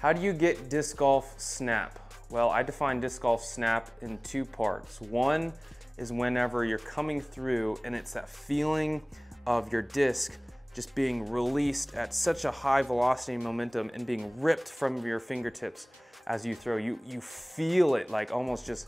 How do you get disc golf snap? Well, I define disc golf snap in two parts. One is whenever you're coming through and it's that feeling of your disc just being released at such a high velocity and momentum and being ripped from your fingertips as you throw. You, you feel it like almost just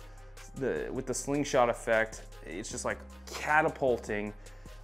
the, with the slingshot effect, it's just like catapulting.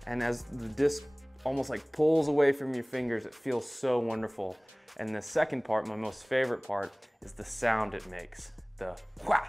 And as the disc almost like pulls away from your fingers, it feels so wonderful. And the second part, my most favorite part, is the sound it makes. The wha.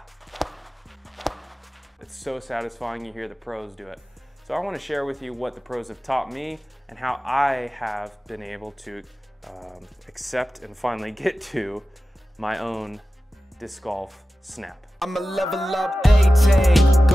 It's so satisfying you hear the pros do it. So I wanna share with you what the pros have taught me and how I have been able to um, accept and finally get to my own disc golf snap. I'm a level up 18,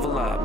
level up.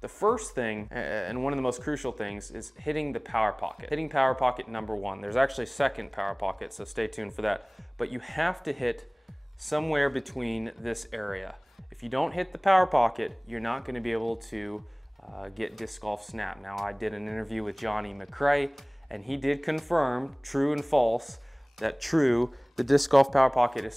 The first thing, and one of the most crucial things, is hitting the power pocket. Hitting power pocket number one. There's actually a second power pocket, so stay tuned for that. But you have to hit somewhere between this area. If you don't hit the power pocket, you're not gonna be able to uh, get disc golf snap. Now, I did an interview with Johnny McCray, and he did confirm, true and false, that true, the disc golf power pocket is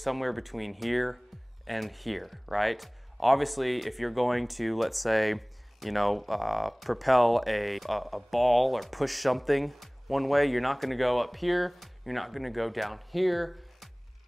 somewhere between here and here, right? Obviously, if you're going to, let's say, you know, uh, propel a, a, a ball or push something one way, you're not gonna go up here, you're not gonna go down here,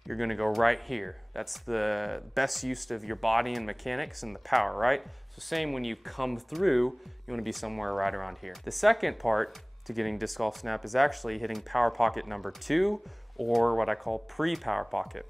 you're gonna go right here. That's the best use of your body and mechanics and the power, right? So same when you come through, you wanna be somewhere right around here. The second part to getting disc golf snap is actually hitting power pocket number two or what I call pre-power pocket.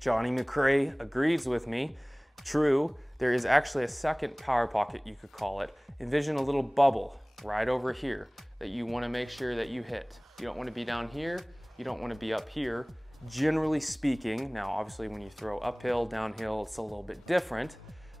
Johnny McCray agrees with me. True, there is actually a second power pocket, you could call it. Envision a little bubble right over here that you wanna make sure that you hit. You don't wanna be down here, you don't wanna be up here. Generally speaking, now obviously when you throw uphill, downhill, it's a little bit different,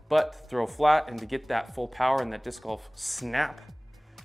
but throw flat and to get that full power and that disc golf snap,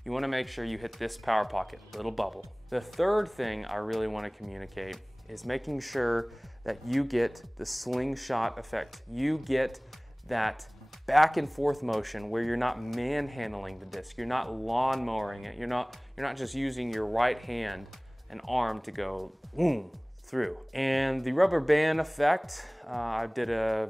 you wanna make sure you hit this power pocket, little bubble. The third thing I really wanna communicate is making sure that you get the slingshot effect. You get that back and forth motion where you're not manhandling the disc, you're not lawn mowing it, you're not, you're not just using your right hand and arm to go boom through. And the rubber band effect, uh, I did a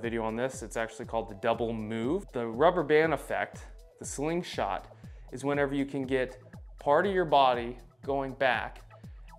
video on this, it's actually called the double move. The rubber band effect, the slingshot, is whenever you can get part of your body going back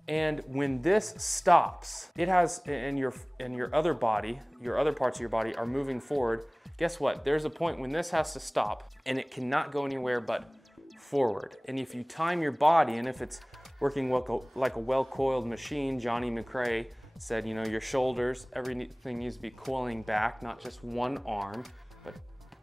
and when this stops, it has, and your, and your other body, your other parts of your body are moving forward, guess what? There's a point when this has to stop and it cannot go anywhere but forward. And if you time your body and if it's working like a well-coiled machine, Johnny McCray said, you know, your shoulders, everything needs to be coiling back, not just one arm but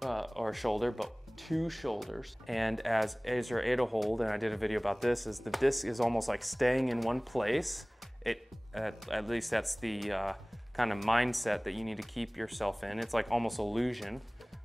uh, or shoulder, but two shoulders. And as Ezra Aderhold, and I did a video about this, is the disc is almost like staying in one place. It, at, at least that's the uh, kind of mindset that you need to keep yourself in. It's like almost illusion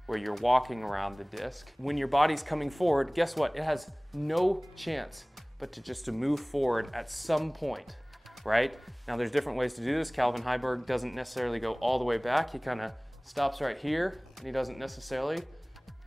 where you're walking around the disc. When your body's coming forward, guess what? It has no chance but to just to move forward at some point, right? Now there's different ways to do this. Calvin Heimburg doesn't necessarily go all the way back. He kind of stops right here and he doesn't necessarily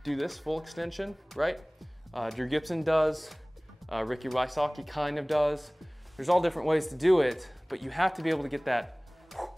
do this full extension, right? Uh, Drew Gibson does, uh, Ricky Wysocki kind of does. There's all different ways to do it, but you have to be able to get that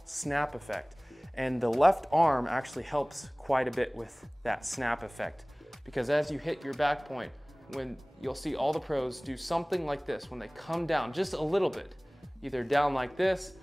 snap effect. And the left arm actually helps quite a bit with that snap effect because as you hit your back point, when you'll see all the pros do something like this, when they come down just a little bit, either down like this,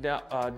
down, uh,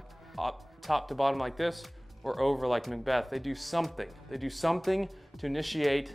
top to bottom like this, or over like McBeth, they do something. They do something to initiate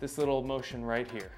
this little motion right here.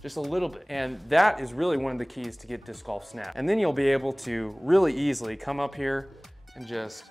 Just a little bit. And that is really one of the keys to get disc golf snap. And then you'll be able to really easily come up here and just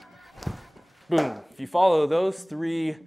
boom. If you follow those three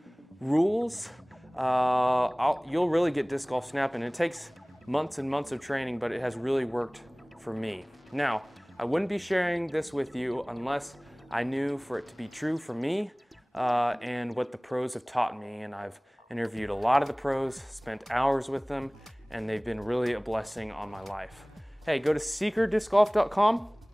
rules, uh, you'll really get disc golf snap and it takes months and months of training, but it has really worked for me. Now, I wouldn't be sharing this with you unless I knew for it to be true for me uh, and what the pros have taught me. And I've interviewed a lot of the pros, spent hours with them, and they've been really a blessing on my life. Hey, go to seekrdiscgolf.com,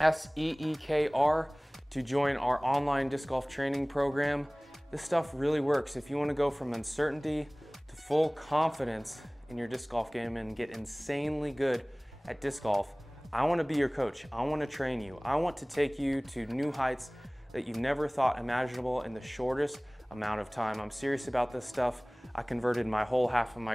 S-E-E-K-R, to join our online disc golf training program. This stuff really works. If you wanna go from uncertainty to full confidence in your disc golf game and get insanely good at disc golf, I wanna be your coach. I wanna train you. I want to take you to new heights that you never thought imaginable in the shortest amount of time. I'm serious about this stuff. I converted my whole half of my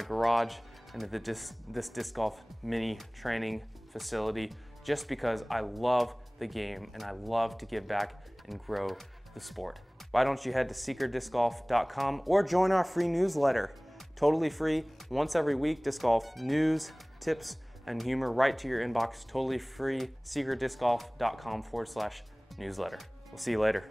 garage into the disc, this disc golf mini training facility just because I love the game and I love to give back and grow the sport. Why don't you head to seekrdiscgolf.com or join our free newsletter? Totally free, once every week, disc golf news, tips, and humor right to your inbox, totally free, seekrdiscgolf.com forward slash newsletter. We'll see you later.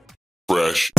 Fresh.